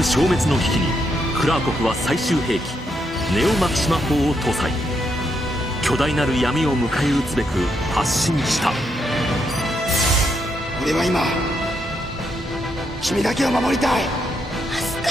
地球消滅の危機にクラー国は最終兵器ネオマキシマ砲を搭載。巨大なる闇を迎え撃つべく発進した。俺は今君だけを守りたい。アスカ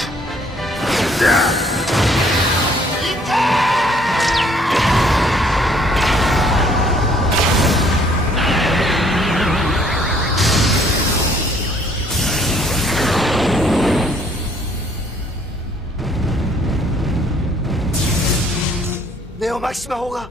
ネオマキシマ砲が。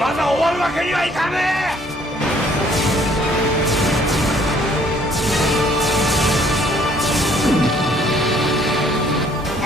まだ終わるわけにはいかねえ。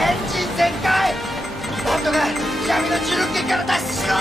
エンジン全開。なんとか闇の重力圏から脱出しろ。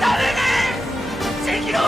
ダメね正規の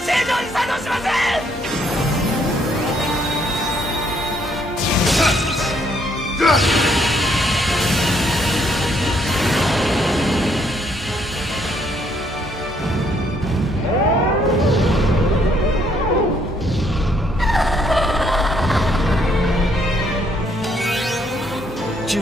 正常に作動しません重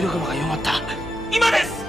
力場が弱まった。今です！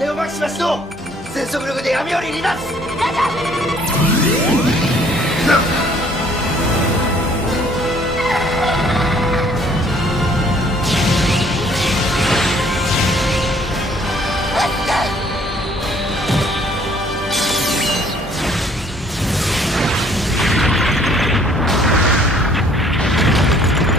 ネオマキシマスの全速力で闇より離脱着い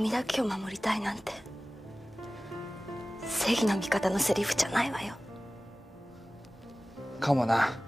君だけを守りたいなんて。正義の味方のセリフじゃないわよ。かもな。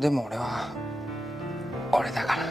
でも俺は俺だから。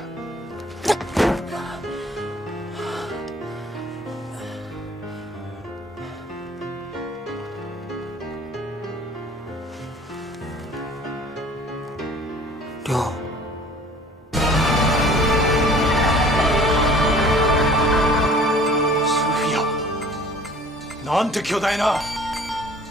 なんて巨大な。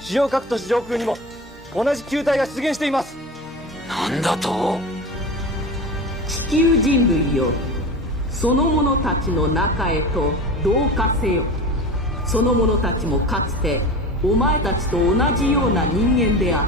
主要各都市上空にも同じ球体が出現しています。なんだと？地球人類よその者たちの中へと同化せよ。その者たちもかつてお前たちと同じような人間であっ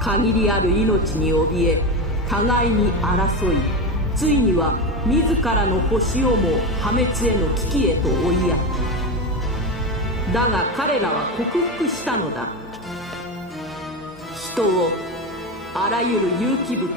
た。限りある命に怯え互いに争いついには自らの星をも破滅への危機へと追いやっただが彼らは克服したのだ。人をあらゆる有機物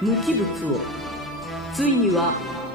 無機物をついには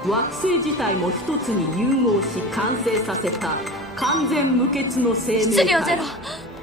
惑星自体も一つに融合し完成させた完全無欠の生命質量ゼロ。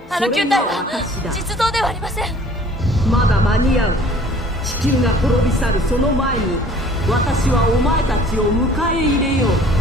あの球体は実像ではありません。まだ間に合う。地球が滅び去るその前に私はお前たちを迎え入れよう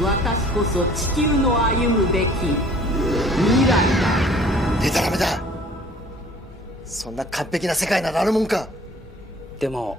私こそ地球の歩むべき。未来だ。デタラメだそんな完璧な世界ならあるもんか。でも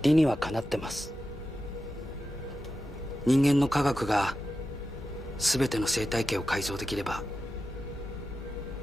理にはかなってます。人間の科学が全ての生態系を改造できれば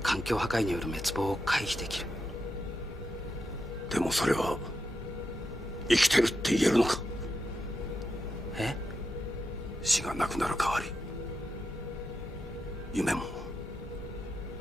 環境破壊による滅亡を回避できる。でもそれは生きてるって言えるのか？え？死がなくなる代わり夢も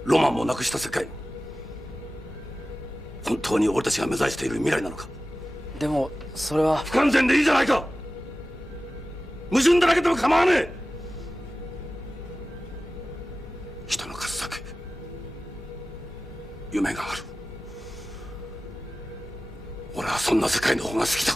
ロマンもなくした世界本当に俺たちが目指している未来なのか？でもそれは。不完全でいいじゃないか！矛盾だらけでも構わねえ！人の数だけ夢がある。俺はそんな世界の方が好きだ。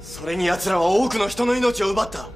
それに奴らは多くの人の命を奪った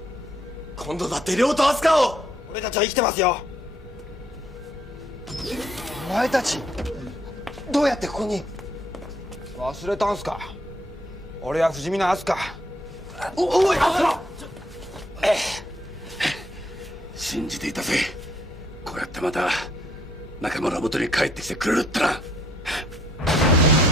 今度だって亮とアスカを俺たちは生きてますよ。お前たちどうやってここに？忘れたんすか？俺は不死身のアスカ。おおいアスカ信じていたぜ。こうやってまた仲間の元に帰ってきてくれるってな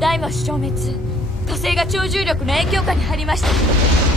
ダイマス消滅。火星が超重力の影響下に入りました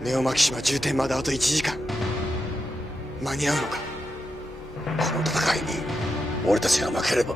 ネオマキシマ充填まであと1時間。間に合うのか？この戦いに。俺たちが負ければ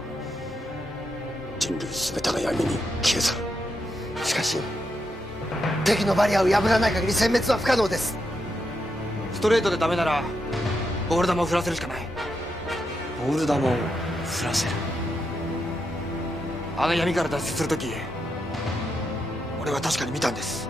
人類全てが闇に消え去る。しかし敵のバリアを破らない限り殲滅は不可能です。ストレートでダメならボール球を振らせるしかない。ボール球を振らせる。あの闇から脱出するとき俺は確かに見たんです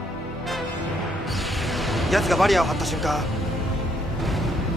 奴がバリアを張った瞬間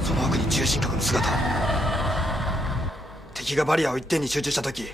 その奥に重心核の姿。敵がバリアを一点に集中したとき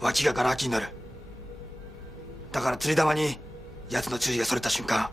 脇がガラ空きになる。だから釣り玉に奴の注意がそれた瞬間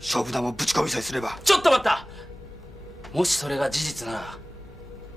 勝負玉をぶち込みさえすれば。ちょっと待った！もしそれが事実なら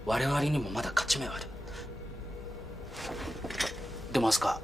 我々にもまだ勝ち目はある。でもアスカ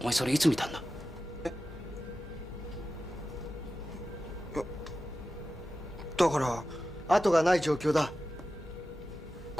お前それいつ見たんだ？だから後がない状況だ。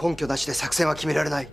根拠なしで作戦は決められない。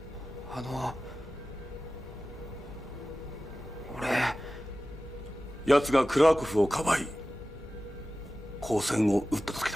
あの俺奴がクラーコフをかばい光線を撃った時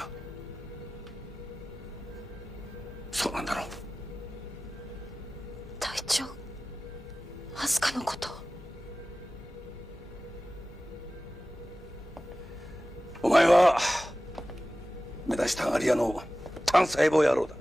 単細胞野郎だ。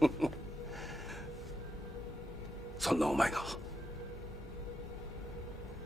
そんなお前が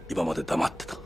今まで黙ってた。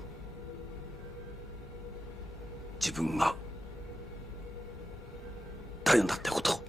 自分が誰だってこと。を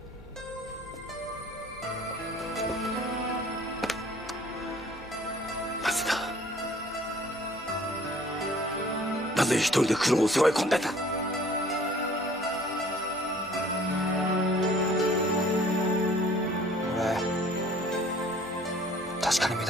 なぜだ。なぜ一人で苦労を背負い込んでた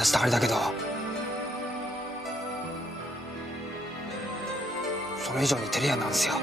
確かに目立ちたがりだけど。それ以上に照れ屋なんですよ。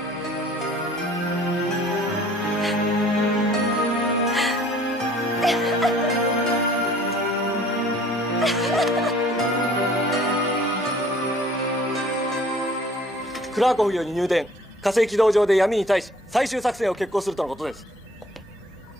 クラーコフより入電。火星軌道上で闇に対し最終作戦を決行するとのことです。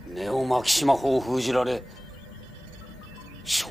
ネオマキシマ砲を封じられ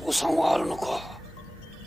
賞賛はあるのか？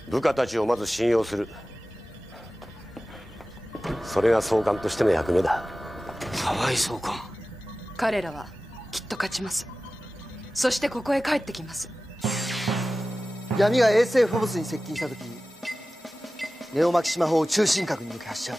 部下たちをまず信用する。それが総監としての役目だ。河合総監。彼らはきっと勝ちます。そしてここへ帰ってきます。闇が衛星フォボスに接近した時ネオマキシマ砲を中心核に向け発射。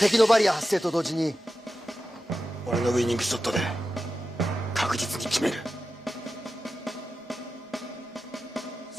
敵のバリア発生と同時に俺のウイニングショットで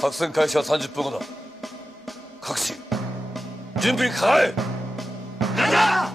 作戦開始は30分後だ各地準備にかかれなんだ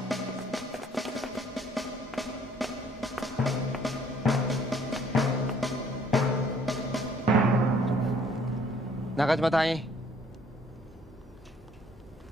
中島隊員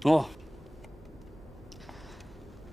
おう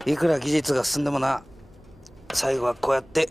いくら技術が進んでもな最後はこうやって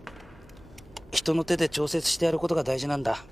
人の手で調節してやることが大事なんだ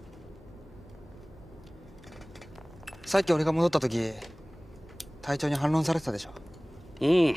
さっき俺が戻った時隊長に反論されてたでしょ？うん。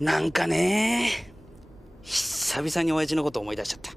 なんかね久々に親父のこと思い出しちゃった。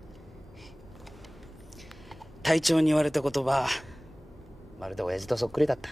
隊長に言われた言葉まるで親父とそっくりだった。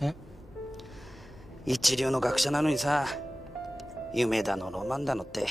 え？一流の学者なのにさ夢だのロマンだのって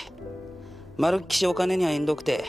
まるっきしお金には縁遠くて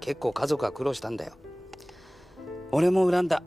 結構家族は苦労したんだよ俺も恨んだ。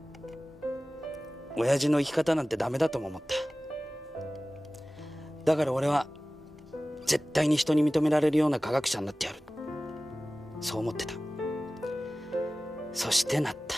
親父の生き方なんてダメだとも思った。だから俺は絶対に人に認められるような科学者になってやる。そう思ってた。そしてなった。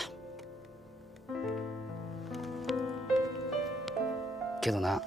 けどな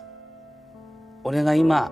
俺が今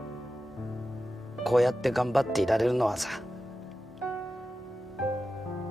こうやって頑張っていられるのはさ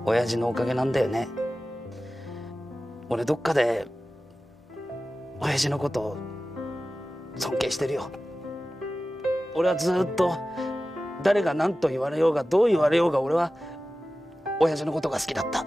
親父のおかげなんだよね。俺どっかで親父のこと尊敬してるよ。俺はずっと誰が何と言われようがどう言われようが俺は親父のことが好きだった。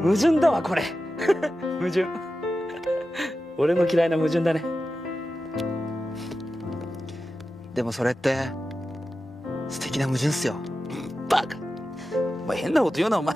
矛盾だわこれ。矛盾。俺の嫌いな矛盾だね。でもそれって素敵な矛盾っすよ。バカ。お前変なこと言うなお前。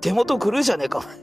手元狂うじゃねえかお前。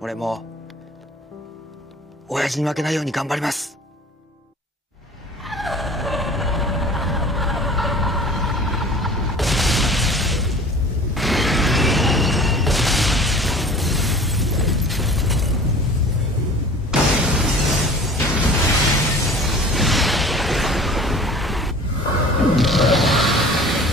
俺も親父に負けないように頑張ります。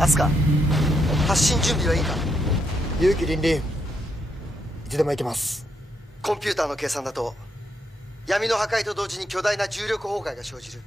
アスカ。発進準備はいいか？勇気凛々。いつでも行けます。コンピューターの計算だと闇の破壊と同時に巨大な重力崩壊が生じる。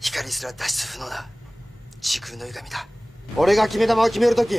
光すら脱出不能な時空の歪みだ。俺が決め球を決めるとき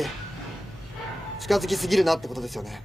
近づきすぎるなってことですよね。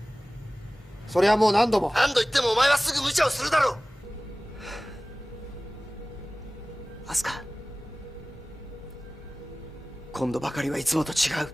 それはもう何度も。何度言ってもお前はすぐ無茶をするだろう。アスカ今度ばかりはいつもと違う。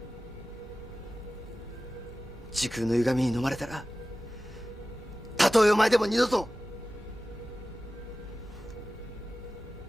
時空の歪みに飲まれたらたとえお前でも二度と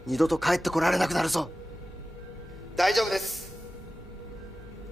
二度と帰ってこられなくなるぞ。大丈夫です。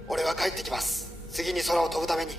俺は帰ってきます。次に空を飛ぶために。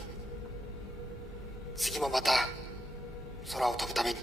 次もまた空を飛ぶために。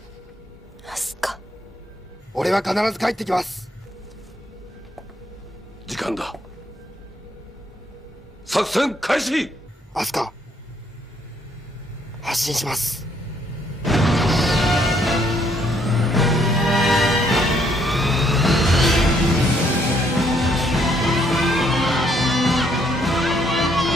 アスカ。俺は必ず帰ってきます。時間だ作戦開始！アスカ発進します。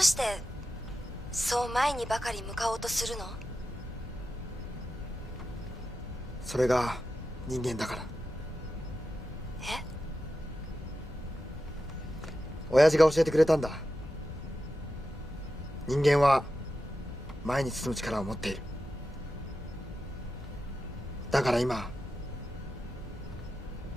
うしてそう前にばかり向かおうとするの？それが人間だから。え？親父が教えてくれたんだ。人間は前に進む力を持っている。だから今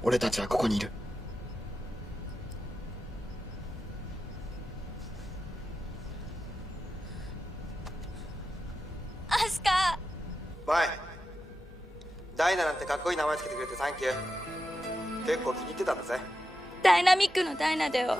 俺たちはここにいるアスカ前ダイナなんてかっこいい名前つけてくれてサンキュー結構気に入ってたんだぜ。ダイナミックのダイナだよ。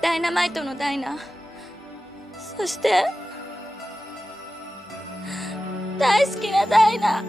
ダイナマイトのダイナ。そして大好きなダイナ。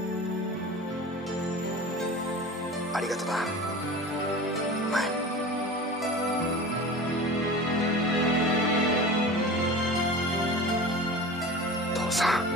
ありがとな。前父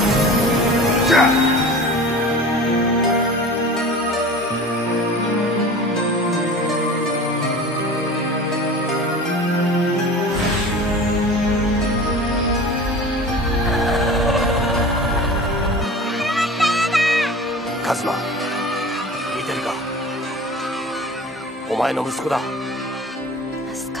前の息子だ。アスカ。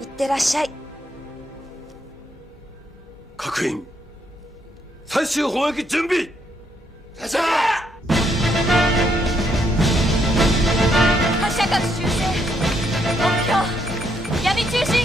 いってらっしゃい。各員最終砲撃準備。発射発射核修正。目標。闇中心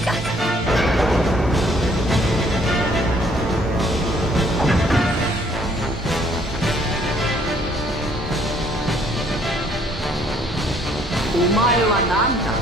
お前は何だ？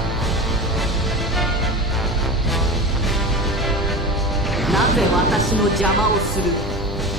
なぜ私の邪魔をする？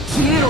消えろ！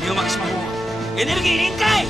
ネオマキシマもエネルギー臨界！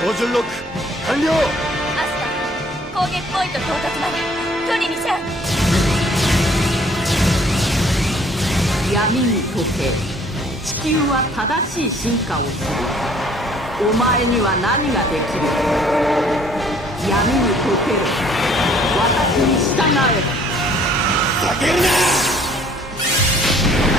標準ロック完了！アスタ攻撃ポイント到達まで。距離にシゃ闇に溶け地球は正しい進化をする。お前には何ができる？闇に溶けろ。私に従え叫るな！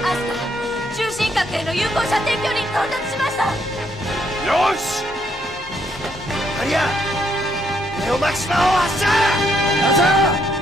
アスカ中心核への有効射程距離に到達しました。よし！アリアネオマキシマを発射今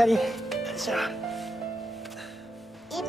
あ光よいしょいっ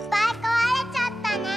ぱい壊れちゃったね。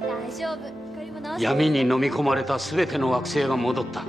大丈夫。光も直す闇に飲み込まれた全ての惑星が戻った。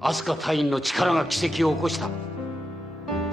アスカ隊員の力が奇跡を起こした。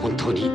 本当に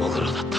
ご苦労だった。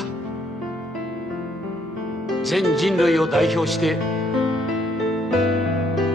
全人類を代表して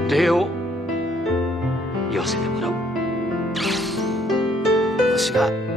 礼を言わせてもらう。星が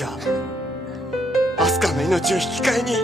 ちはアスカの命を引き換えに。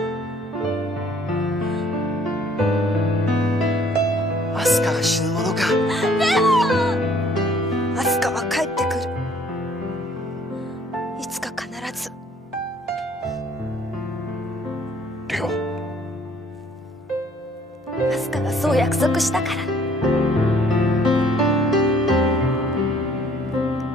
明日香が死ぬものか。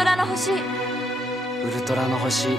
ウルトラの星。か。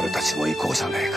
俺たちも行こうじゃねえ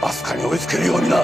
か。アスカに追いつけるようにな。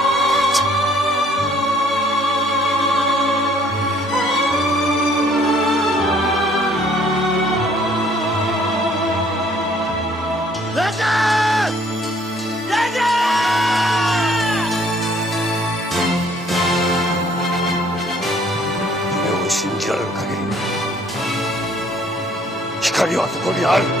夢